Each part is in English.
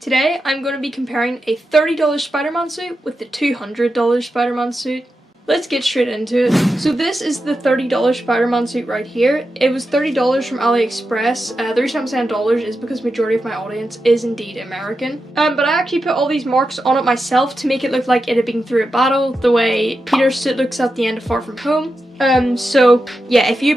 Today I'm going to be comparing a $30 Spider-Man suit with the $200 Spider-Man suit. Let's get straight into it. So this is the $30 Spider-Man suit right here. It was $30 from AliExpress. Uh, the reason I'm saying dollars is because majority of my audience is indeed American. Um, but I actually put all these marks on it myself to make it look like it had been through a battle, the way Peter's suit looks at the end of Far From Home. Um, so yeah, if you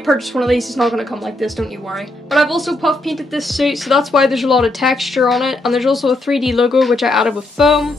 purchase one of these, it's not going to come like this, don't you worry. But I've also puff painted this suit, so that's why there's a lot of texture on it. And there's also a 3D logo, which I added with foam.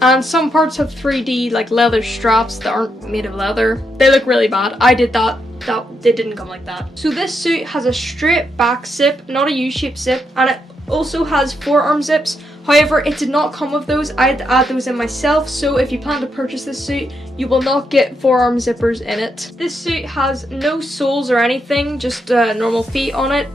And some parts have 3D like leather straps that aren't made of leather. They look really bad. I did that. That they didn't come like that. So this suit has a straight back zip, not a U-shaped zip, and it also has forearm zips. However, it did not come with those. I had to add those in myself. So if you plan to purchase this suit, you will not get forearm zippers in it. This suit has no soles or anything, just uh, normal feet on it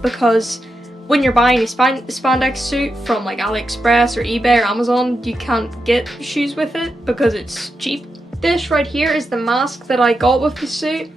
because when you're buying a spandex suit from like AliExpress or eBay or Amazon, you can't get shoes with it because it's cheap. This right here is the mask that I got with the suit.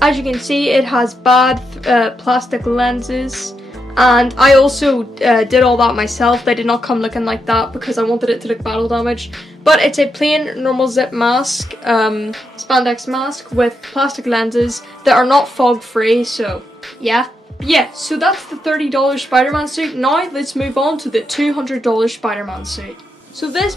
As you can see, it has bad uh, plastic lenses. And I also uh, did all that myself. They did not come looking like that because I wanted it to look battle damaged. But it's a plain normal zip mask, um, spandex mask with plastic lenses that are not fog free. So yeah, yeah, so that's the $30 Spider-Man suit. Now let's move on to the $200 Spider-Man suit. So this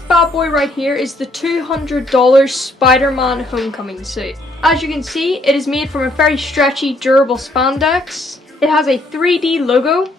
bad boy right here is the $200 Spider-Man Homecoming suit. As you can see, it is made from a very stretchy, durable spandex. It has a 3D logo,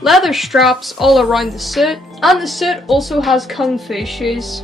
leather straps all around the suit, and the suit also has kung fu shoes.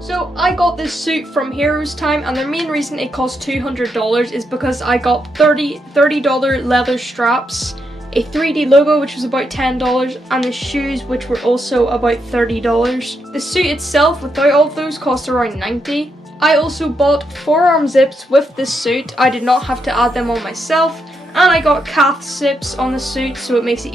So I got this suit from Herostime and the main reason it cost $200 is because I got 30 $30 leather straps, a 3D logo which was about $10 and the shoes which were also about $30. The suit itself without all of those cost around 90 I also bought forearm zips with this suit. I did not have to add them on myself and I got calf zips on the suit so it makes it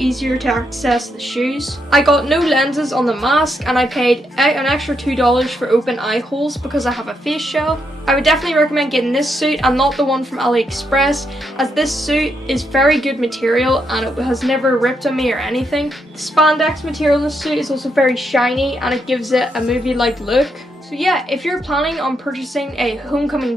easier to access the shoes. I got no lenses on the mask and I paid an extra $2 for open eye holes because I have a face shell. I would definitely recommend getting this suit and not the one from AliExpress as this suit is very good material and it has never ripped on me or anything. The spandex material in the suit is also very shiny and it gives it a movie-like look. So yeah, if you're planning on purchasing a Homecoming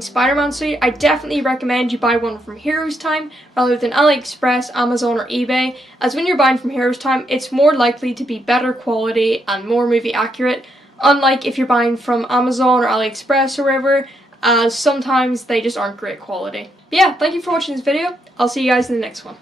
Spider-Man suit, I definitely recommend you buy one from Herostime rather than AliExpress, Amazon or eBay, as when you're buying from Herostime, it's more likely to be better quality and more movie accurate, unlike if you're buying from Amazon or AliExpress or wherever, as sometimes they just aren't great quality. But yeah, thank you for watching this video. I'll see you guys in the next one.